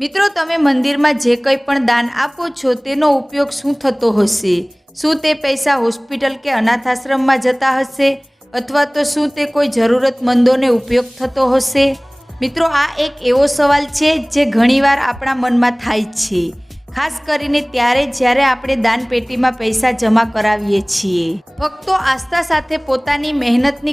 મિત્રો, તમે મંદિરમાં જે કંઈ પણ દાન આપો છો, તેનો ઉપયોગ શું થતો હશે? શું તે પૈસા હોસ્પિટલ કે અનાથ આશ્રમમાં જતા હશે? અથવા તો શું તે કોઈ જરૂરતમંદોને ઉપયોગ થતો હશે? મિત્રો, આ એક એવો સવાલ છે જે ઘણીવાર આપણા મનમાં થાય છે. ખાસ કરીને ત્યારે જ્યારે આપણે દાનપેટીમાં પૈસા જમા કરાવીએ છીએ. ભક્તો આસ્થા સાથે પોતાની મહેનતની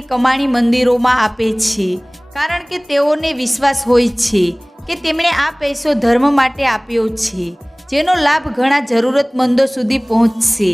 કમાણી મંદિરોમાં આપે છે. કારણ કે તેઓને વિશ્વાસ હોય છે. કે તેમણે આ પૈસો ધર્મ માટે આપ્યો છે, જેનો લાભ ઘણા જરૂરતમંદો સુધી પહોંચશે.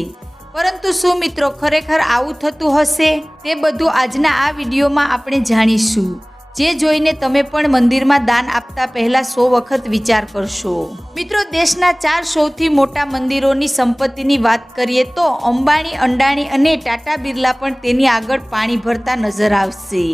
પરંતુ શું મિત્રો ખરેખર આવું થતું હશે? તે બધું આજના આ વિડીયોમાં આપણે જાણીશું. જે જોઈને તમે પણ મંદિરમાં દાન આપતા પહેલા સો વખત વિચાર કરશો. મિત્રો દેશના ચાર સૌથી મોટા મંદિરોની સંપત્તિની વાત કરીએ તો અંબાણી, અંડાણી અને ટાટા બિરલા પણ તેની આગળ પાણી ભરતા નજર આવશે.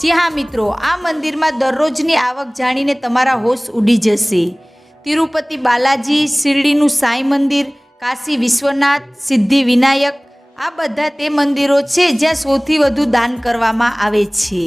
જી હા મિત્રો, આ મંદિરમાં દરરોજની આવક જાણીને તમારા હોશ ઉડી જશે. તિરુપતિ બાલાજી, શિરડીનું સાંઈ મંદિર, કાશી વિશ્વનાથ, સિદ્ધિ વિનાયક, આ બધા તે મંદિરો છે જ્યાં સૌથી વધુ દાન કરવામાં આવે છે.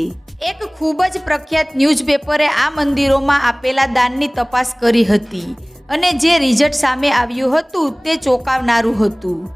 એક ખૂબ જ પ્રખ્યાત ન્યૂઝપેપરે આ મંદિરોમાં આપેલા દાનની તપાસ કરી હતી અને જે રિઝલ્ટ સામે આવ્યું હતું તે ચોંકાવનારું હતું.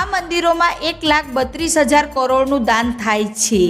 આ મંદિરોમાં એક લાખ બત્રીસ હજાર કરોડનું દાન થાય છે.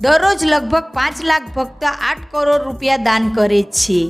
દરરોજ લગભગ પાંચ લાખ ભક્ત આઠ કરોડ રૂપિયા દાન કરે છે.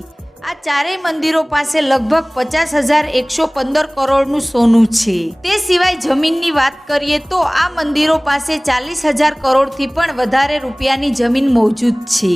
આ ચારેય મંદિરો પાસે લગભગ પચાસ હજાર એકસો પંદર કરોડનું સોનું છે. તે સિવાય જમીનની વાત કરીએ તો આ મંદિરો પાસે ચાલીસ હજાર કરોડથી પણ વધારે રૂપિયાની જમીન મોજૂદ છે.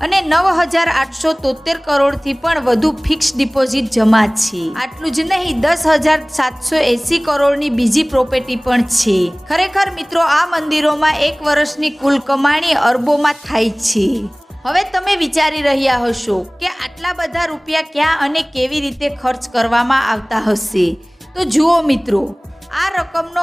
અને નવ હજાર આઠસો તોતેર કરોડથી પણ વધુ ફિક્સ ડિપોઝિટ જમા છે. આટલું જ નહીં, દસ હજાર સાતસો એસી કરોડની બીજી પ્રોપર્ટી પણ છે. ખરેખર મિત્રો, આ મંદિરોમાં એક વર્ષની કુલ કમાણી અરબોમાં થાય છે. હવે તમે વિચારી રહ્યા હશો કે આટલા બધા રૂપિયા ક્યાં અને કેવી રીતે ખર્ચ કરવામાં આવતા હશે. તો જુઓ મિત્રો, આ રકમનો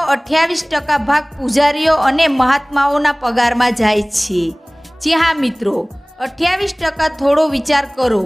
અઠ્યાવીસ ટકા ભાગ પૂજારીઓ અને મહાત્માઓના પગારમાં જાય છે. જી હા મિત્રો અઠ્યાવીસ ટકા થોડો વિચાર કરો.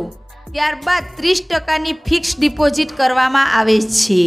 ત્યારબાદ ત્રીસ ટકાની ફિક્સ ડિપોઝિટ કરવામાં આવે છે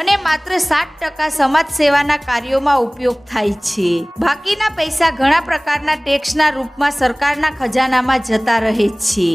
અને માત્ર સાત ટકા સમાજ સેવાના કાર્યોમાં ઉપયોગ થાય છે. બાકીના પૈસા ઘણા પ્રકારના ટેક્સના રૂપમાં સરકારના ખજાનામાં જતા રહે છે.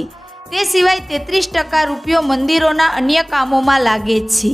તે સિવાય તેત્રીસ ટકા રૂપિયો મંદિરોના અન્ય કામોમાં લાગે છે.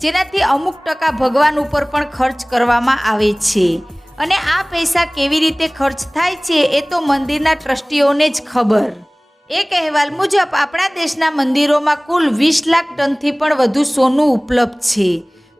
જેનાથી અમુક ટકા ભગવાન ઉપર પણ ખર્ચ કરવામાં આવે છે. અને આ પૈસા કેવી રીતે ખર્ચ થાય છે એ તો મંદિરના ટ્રસ્ટીઓને જ ખબર. એક અહેવાલ મુજબ, આપણા દેશના મંદિરોમાં કુલ વીસ લાખ ટનથી પણ વધુ સોનું ઉપલબ્ધ છે.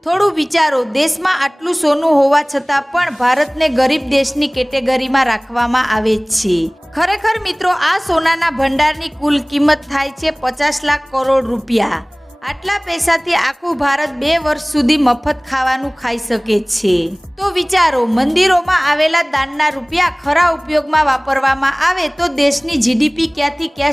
થોડું વિચારો, દેશમાં આટલું સોનું હોવા છતાં પણ ભારતને ગરીબ દેશની કેટેગરીમાં રાખવામાં આવે છે. ખરેખર મિત્રો, આ સોનાના ભંડારની કુલ કિંમત થાય છે પચાસ લાખ કરોડ રૂપિયા. આટલા પૈસાથી આખું ભારત બે વર્ષ સુધી મફત ખાવાનું ખાઈ શકે છે. તો વિચારો, મંદિરોમાં આવેલા દાનના રૂપિયા ખરા ઉપયોગમાં વાપરવામાં આવે તો દેશની જીડીપી ક્યાંથી ક્યાં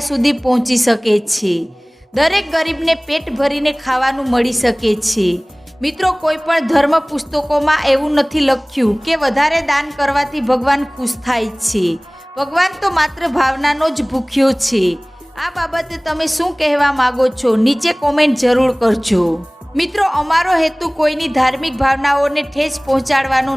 સુધી પહોંચી શકે છે? દરેક ગરીબને પેટ ભરીને ખાવાનું મળી શકે છે. મિત્રો કોઈ પણ ધર્મ પુસ્તકોમાં એવું નથી લખ્યું કે વધારે દાન કરવાથી ભગવાન ખુશ થાય છે. ભગવાન તો માત્ર ભાવનાનો જ ભૂખ્યો છે. આ બાબતે તમે શું કહેવા માગો છો? નીચે કોમેન્ટ જરૂર કરજો. મિત્રો, અમારો હેતુ કોઈની ધાર્મિક ભાવનાઓને ઠેસ પહોંચાડવાનો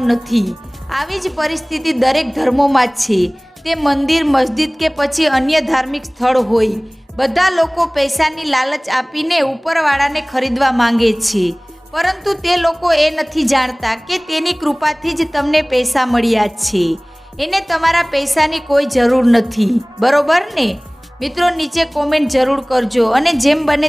નથી. આવી જ પરિસ્થિતિ દરેક ધર્મોમાં છે. તે મંદિર, મસ્જિદ કે પછી અન્ય ધાર્મિક સ્થળ હોય. બધા લોકો પૈસાની લાલચ આપીને ઉપરવાળાને ખરીદવા માંગે છે. પરંતુ તે લોકો એ નથી જાણતા કે તેની કૃપાથી જ તમને પૈસા મળ્યા છે. એને તમારા પૈસાની કોઈ જરૂર નથી. બરોબર ને? મિત્રો નીચે કોમેન્ટ જરૂર કરજો અને જેમ બને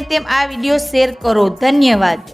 તેમ આ વીડિયો શેર કરો. ધન્યવાદ.